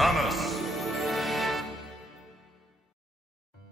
Thomas.